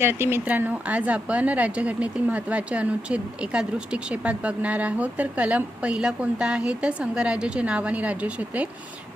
विद्यार्थी मित्रांनो आज आपण राज्यघटनेतील महत्त्वाचे अनुच्छेद एका दृष्टिक्षेपात बघणार आहोत. तर कलम पहिला कोणता आहे? तर संघराज्याचे नाव आणि राज्यक्षेत्रे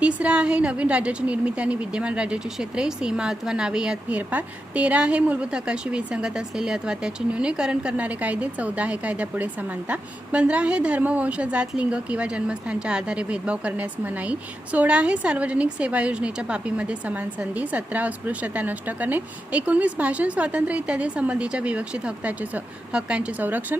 तिसरा आहे नवीन राज्याची निर्मिती आणि विद्यमान राज्याची क्षेत्रे. सीमा अथवा नावे यात फेरफार. तेरा आहे मूलभूत हकाशी विसंगत असलेले अथवा त्याचे न्यूनीकरण करणारे कायदे. चौदा आहे कायद्यापुढे समानता. पंधरा आहे धर्म वंश जात लिंग किंवा जन्मस्थानच्या आधारे भेदभाव करण्यास मनाई. सोळा आहे सार्वजनिक सेवा योजनेच्या बाबीमध्ये समान संधी. सतरा अस्पृश्यता नष्ट करणे. एकोणवीस भाषण स्वातंत्र्य इत्यादी संबंधीच्या विवक्षित हक्काचे स हक्कांचे संरक्षण.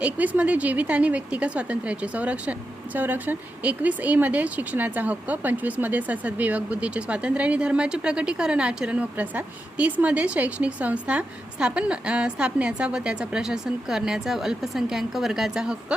एकवीसमध्ये जीवित आणि व्यक्तिगत स्वातंत्र्याचे संरक्षण संरक्षण. एकवीस एमध्ये शिक्षणाचा हक्क. पंचवीसमध्ये ससद विवेक बुद्धीचे स्वातंत्र्य आणि धर्माचे प्रकटीकरण आचरण व प्रसार. तीसमध्ये शैक्षणिक संस्था स्थापन स्थापण्याचा व त्याचा प्रशासन करण्याचा अल्पसंख्याक वर्गाचा हक्क.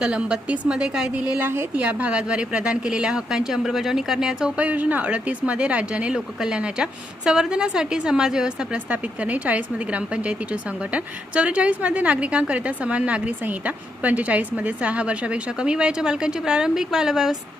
कलम बत्तीसमध्ये काय दिलेलं आहेत या भागाद्वारे प्रदान केलेल्या हक्कांची अंमलबजावणी करण्याचा उपाययोजना अडतीसमध्ये राज्याने लोककल्याणाच्या संवर्धनासाठी समाजव्यवस्था प्रस्थापित करणे चाळीसमध्ये ग्रामपंचायतीचे संघटन चौवेचाळीसमध्ये नागरिकांकरिता समान नागरी संहिता पंचेचाळीसमध्ये सहा वर्षापेक्षा कमी वयाच्या बालकांची प्रारंभिक बालव्यवस्था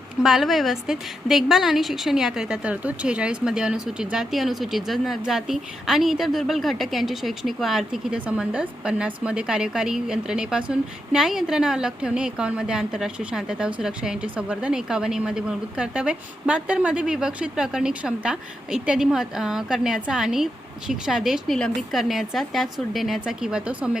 बालव्यवस्थेत देखभाल आणि शिक्षण याकरिता तरतूद छेचाळीसमध्ये अनुसूचित जाती अनुसूचित जन जाती आणि इतर दुर्बल घटक यांचे शैक्षणिक व आर्थिक हितसंबंध पन्नासमध्ये कार्यकारी यंत्रणेपासून न्याय यंत्रणा अलग ठेवणे एकावन्नमध्ये आंतरराष्ट्रीय शांतता व सुरक्षा यांचे संवर्धन एकावन्नमध्ये मूलभूत कर्तव्य बहात्तरमध्ये विवक्षित प्रकरणी क्षमता इत्यादी महत् करण्याचा आणि शिक्षादेश निलंबित करण्याचा त्यात सूट देण्याचा किंवा तो सौम्य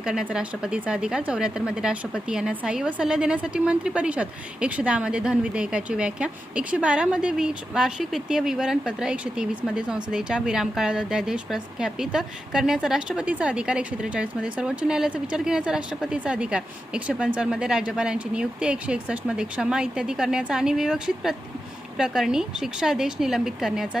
करण्याचा राष्ट्रपतीचा अधिकार चौऱ्याहत्तरमध्ये राष्ट्रपती यांना सहाय्य व सल्ला देण्यासाठी मंत्री परिषद एकशे दहामध्ये धन विधेयकाची व्याख्या एकशे बारामध्ये वीज वार्षिक वित्तीय विवरणपत्र एकशे तेवीसमध्ये संसदेच्या विरामकाळात अध्यादेश प्रख्यापित करण्याचा राष्ट्रपतीचा अधिकार एकशे त्रेचाळीसमध्ये सर्वोच्च न्यायालयाचा विचार घेण्याचा राष्ट्रपतीचा अधिकार एकशे पंचावन्नमध्ये राज्यपालांची नियुक्ती एकशे एकसष्टमध्ये क्षमा इत्यादी करण्याचा आणि विवक्षित प्रति प्रकरणी शिक्षादेश निलंबित करण्याचा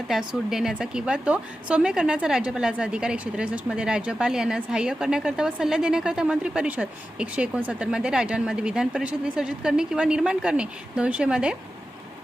त्यास सूट देण्याचा किंवा तो सौम्य करण्याचा राज्यपालाचा अधिकार एकशे त्रेसष्टमध्ये राज्यपाल यांना सहाय्य करण्याकरता व सल्ला देण्याकरता मंत्री परिषद एकशे एकोणसत्तरमध्ये राज्यांमध्ये विधान परिषद विसर्जित करणे किंवा निर्माण करणे दोनशेमध्ये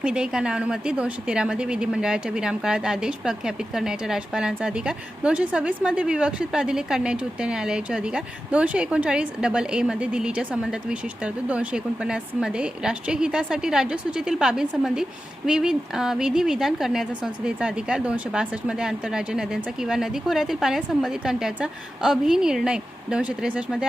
विधेयकांना अनुमती दोनशे तेरामध्ये विधिमंडळाच्या विरामकाळात आदेश प्रख्यापित करण्याच्या राज्यपालांचा अधिकार दोनशे सव्वीसमध्ये विवक्षित प्राधिलेख काढण्याचे उच्च न्यायालयाचे अधिकार दोनशे एकोणचाळीस डबल एमध्ये दिल्लीच्या संबंधात विशेष तरतूद दोनशे एकोणपन्नासमध्ये राष्ट्रीय हितासाठी राज्यसूचीतील बाबींसंबंधी विविध विधी विधान करण्याचा संसदेचा अधिकार दोनशे बासष्टमध्ये आंतरराज्य नद्यांचा किंवा नदी खोऱ्यातील पाण्यासंबंधित तंट्याचा अभिनिर्णय दोनशे त्रेसष्टमध्ये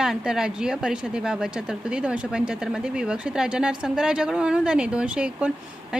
आंतरराज्यीय परिषदेबाबतच्या तरतुदी दोनशे पंच्याहत्तरमध्ये विवक्षित राज्यांना संघराज्याकडून अनुदाने दोनशे एकोण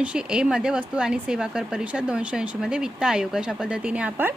ऐंशी एमध्ये वस्तू आणि सेवा कर परिषद दोनशे ऐंशीमध्ये वित्त आयोग. अशा पद्धतीने आपण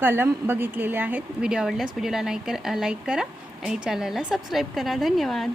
कलम बघितलेले आहेत. व्हिडिओ आवडल्यास व्हिडिओला लाईक करा लाईक करा आणि चॅनलला सबस्क्राईब करा. धन्यवाद.